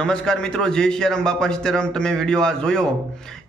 નમસ્કાર મિત્રો, જય સિયારામ બાપા સીતારામ, તમે વીડિયો આ જોયો?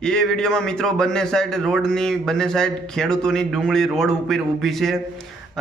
એ વિડીયોમાં મિત્રો બંને સાઈડ રોડની, બંને સાઈડ ખેડૂતોની ડુંગળી રોડ ઉપર ઊભી છે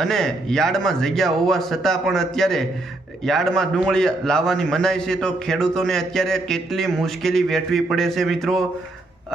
અને યાર્ડમાં જગ્યા હોવા છતાં પણ અત્યારે યાર્ડમાં ડુંગળી લાવવાની મનાઈ છે તો ખેડૂતોને અત્યારે કેટલી મુશ્કેલી વેઠવી પડે છે મિત્રો?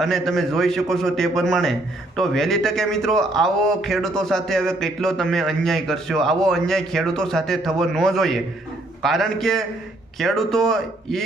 અને તમે જોઈ શકો છો તે પ્રમાણે. તો વહેલી તકે મિત્રો, આવો ખેડૂતો સાથે હવે કેટલો તમે અન્યાય કરશો? આવો અન્યાય ખેડૂતો સાથે થવો ન જોઈએ. કારણ કે ખેડૂતો એ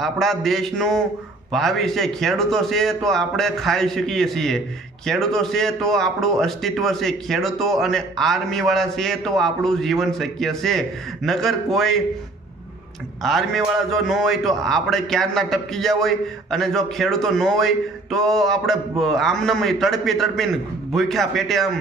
આપણા દેશનું ભાવિ છે. ખેડૂતો છે તો આપણે ખાઈ શકીએ છીએ. ખેડૂતો છે તો આપણું અસ્તિત્વ છે. ખેડૂતો અને આર્મીવાળા છે તો આપણું જીવન શક્ય છે. નકર કોઈ આર્મીવાળા જો ન હોય તો આપણે ક્યારના ટપકી ગયા હોય અને જો ખેડૂતો ન હોય તો આપણે આમનામ તડપી તડપીને ભૂખ્યા પેટે આમ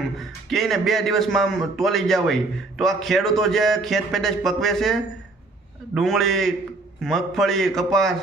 કહીને બે દિવસમાં આમ તોલી ગયા હોય. તો આ ખેડૂતો જે ખેત પેદાશ પકવે છે ડુંગળી, મગફળી, કપાસ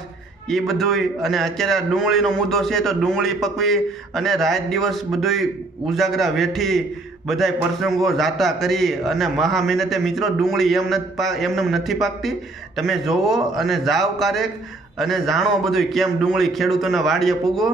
એ બધુંય. અને અત્યારે ડુંગળીનો મુદ્દો છે તો ડુંગળી પકવી અને રાત દિવસ બધુંય ઉજાગરા વેઠી, બધાય પ્રસંગો જાતા કરી અને મહા મહેનતે મિત્રો ડુંગળી એમ એમને નથી પાકતી. તમે જોવો અને જાઓ ક્યારેક અને જાણો બધું કેમ ડુંગળી ખેડૂતોના વાડીએ પૂગો.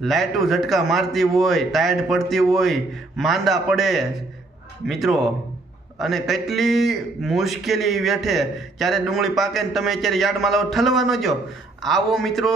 લાઇટો ઝટકા મારતી હોય, ટાયર્ડ પડતી હોય, માંદા પડે. મિત્રો અને કેટલી મુશ્કેલી વેઠે ત્યારે ડુંગળી પાકે ને તમે અત્યારે યાર્ડમાં લાવો, ઠલવાનો જો આવો મિત્રો,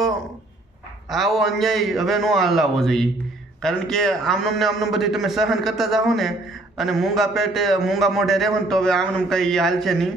આવો અન્યાય હવે ન હલાવવો જોઈએ. કારણ કે આમનું ને આમનું બધું તમે સહન કરતા જાઓ ને, અને મૂંગા પેટે, મૂંગા મોઢે રહેવો ને તો હવે આમનમ કંઈ હાલ છે નહીં.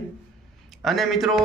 અને મિત્રો,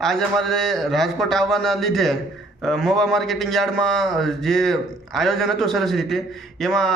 આજે અમારે રાજકોટ આવવાના લીધે મોવા માર્કેટિંગ યાર્ડમાં જે આયોજન હતું સરસ રીતે, એમાં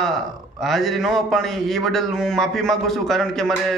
હાજરી ન અપાણી એ બદલ હું માફી માગું છું, કારણ કે મારે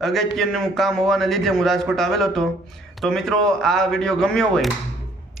અગત્યનું કામ હોવાને લીધે હું રાજકોટ આવેલો હતો. તો મિત્રો, આ વીડિયો ગમ્યો હોય,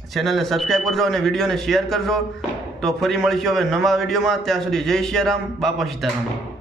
ચેનલને સબસ્ક્રાઈબ કરજો અને વિડીયોને શેર કરજો. તો ફરી મળીશું હવે નવા વિડીયોમાં. ત્યાં સુધી જય સિયારામ બાપા સીતારામ.